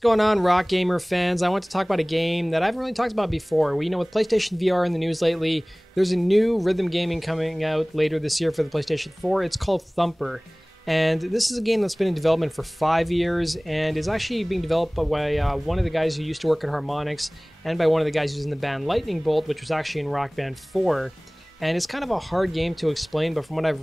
Going on, Rock Gamer fans? I want to talk about a game that I haven't really talked about before. We you know with PlayStation VR in the news lately, there's a new rhythm gaming coming out later this year for the PlayStation 4. It's called Thumper. And this is a game that's been in development for five years and is actually being developed by uh, one of the guys who used to work at Harmonix and by one of the guys who's in the band Lightning Bolt, which was actually in Rock Band 4. And it's kind of a hard game to explain, but from what I've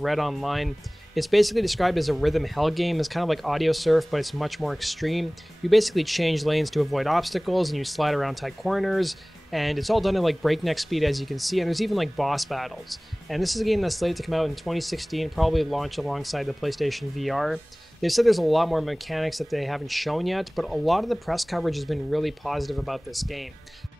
read online, it's basically described as a rhythm hell game. It's kind of like Audiosurf, but it's much more extreme. You basically change lanes to avoid obstacles and you slide around tight corners. And it's all done at like breakneck speed, as you can see. And there's even like boss battles. And this is a game that's slated to come out in 2016, probably launch alongside the PlayStation VR. They said there's a lot more mechanics that they haven't shown yet, but a lot of the press coverage has been really positive about this game.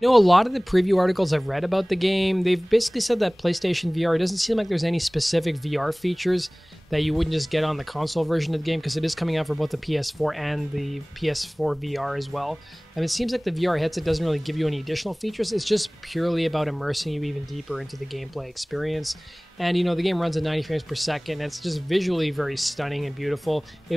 You know, a lot of the preview articles I've read about the game, they've basically said that PlayStation VR doesn't seem like there's any specific VR features that you wouldn't just get on the console version of the game because it is coming out for both the PS4 and the PS4 VR as well. Mean, it seems like the VR headset doesn't really give you any additional features. It's just purely about immersing you even deeper into the gameplay experience. And you know, the game runs at 90 frames per second. It's just visually very stunning and beautiful. It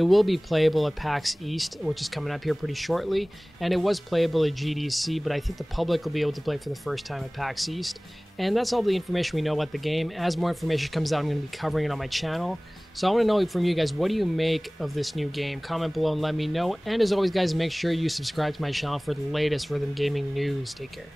will be playable at PAX East, which is coming up here pretty shortly, and it was playable at GDC, but I think the public will be able to play for the first time at PAX East. And that's all the information we know about the game. As more information comes out, I'm going to be covering it on my channel. So I want to know from you guys, what do you make of this new game? Comment below and let me know. And as always, guys, make sure you subscribe to my channel for the latest rhythm gaming news. Take care.